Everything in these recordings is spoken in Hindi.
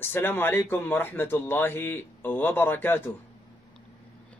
असलकम वरहमतुल्लाहि वबरकातुह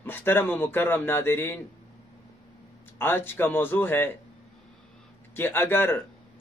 मुहतरम मुकर्रम नादरीन आज का मौजू है कि अगर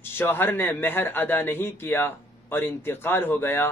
शोहर ने मेहर अदा नहीं किया और इंतकाल हो गया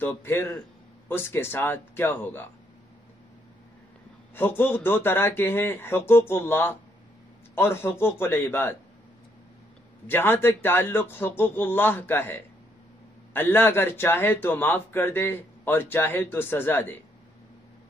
तो फिर उसके साथ क्या होगा हुकूक दो तरह के हैं हुकूकुल्लाह और हुकूकुल इबाद जहाँ तक ताल्लुक हुकूकुल्लाह का है अल्लाह अगर चाहे तो माफ़ कर दे और चाहे तो सजा दे।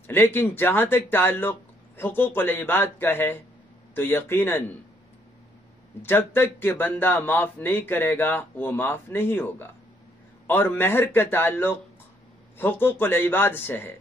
लेकिन जहाँ तक ताल्लुक हुकूकुल इबाद का है तो यकीनन जब तक कि बंदा माफ़ नहीं करेगा, वो माफ़ नहीं होगा। और मेहर का ताल्लुक हुकूकुल इबाद से है।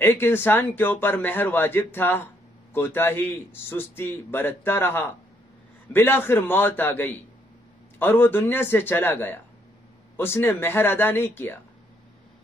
एक इंसान के ऊपर मेहर वाजिब था कोताही सुस्ती बरतता रहा, बिलाखिर मौत आ गई और वो दुनिया से चला गया। उसने मेहर अदा नहीं किया।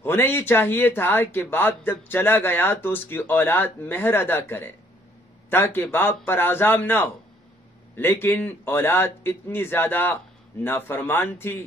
होने ये चाहिए था कि बाप जब चला गया तो उसकी औलाद मेहर अदा करे, ताकि बाप पर आजाम ना हो। लेकिन औलाद इतनी ज़्यादा नाफरमान थी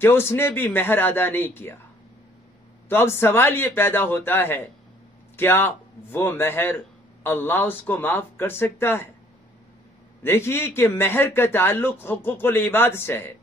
कि उसने भी मेहर अदा नहीं किया। तो अब सवाल ये पैदा होता है, क्या वो मेहर अल्लाह उसको माफ़ कर सकता है? देखिए कि मेहर का ताल्लुक हकूकुल इबाद से है।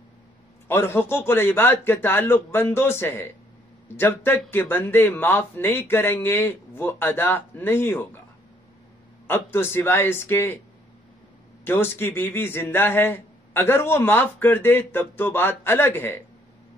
और हकूकुल इबाद का ताल्लुक बंदों से है। जब तक कि बंदे माफ़ नहीं करेंगे, वो अदा नहीं होगा। अब तो सिवाय इसके कि उसकी बीवी ज़िंदा है। अगर वो माफ़ कर दे, तब तो बात अलग है।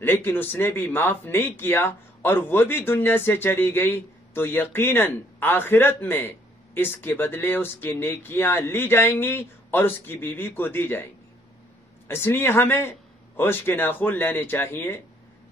लेकिन उसने भी माफ़ नहीं किया और वो भी दुनिया से चली गई तो यकीनन आखिरत में इसके बदले उसकी नेकियाँ ली जाएँगी और उसकी बीवी को दी जाएँगी। इसलिए हमें होश के नाखून लेने चाहिए,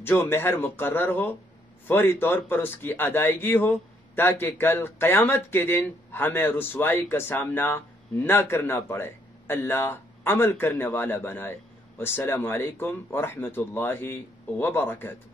जो मेहर मुकर्र हो, फौरी तौर पर उसकी अदायगी हो, ताकि कल कयामत के दिन हमें रसवाई का सामना न करना पड़े। अल्लाह अमल करने वाला बनाए। वालेकुम वरहमतुल्लाहि वबरकातुहू